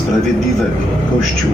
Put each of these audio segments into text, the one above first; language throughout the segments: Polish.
Sprawiedliwego, Kościół.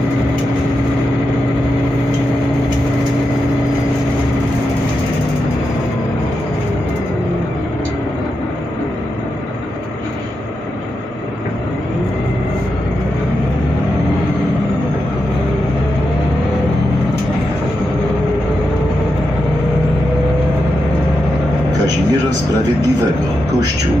Sprawiedliwego, Kościół.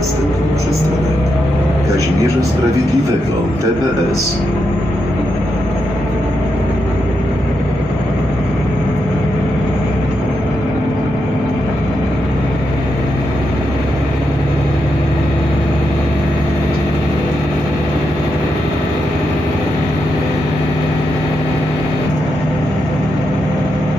Następny przystanek Kazimierza Sprawiedliwego, TPS.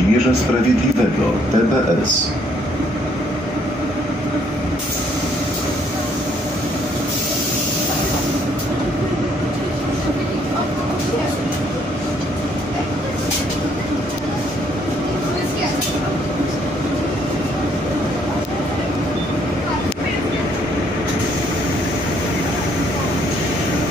Kazimierza Sprawiedliwego, TPS.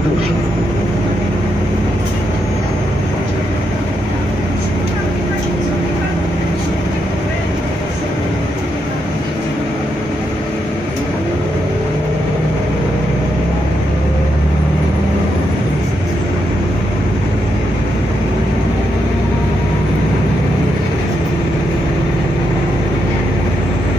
duszy.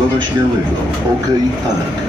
Bolesława Śmiałego, OK Ark.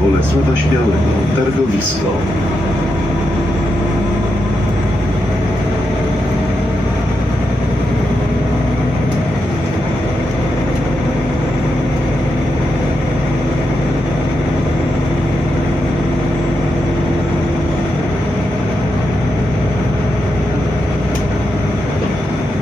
Bolesława Śmiałego, Targowisko.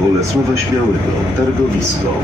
Bolesława Śmiałego, Targowisko.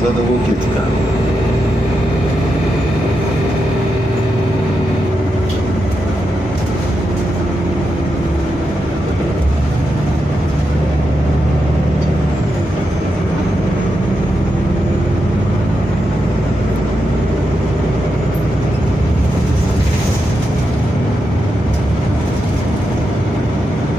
体動きですか。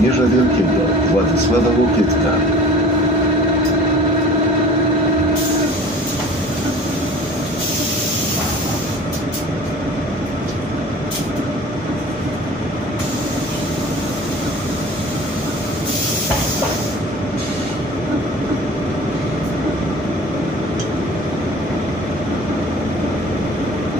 меж Авентино, Владислава Лукицька.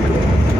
vehicle.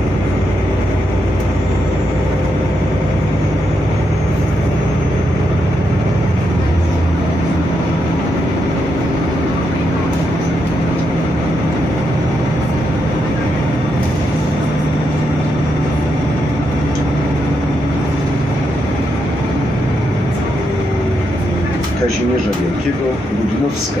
Wielkiego, Budnowska.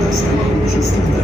Następny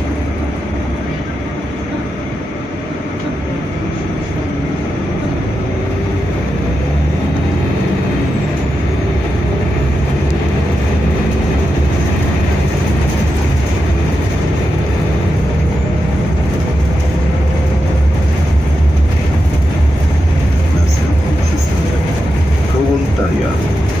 到底。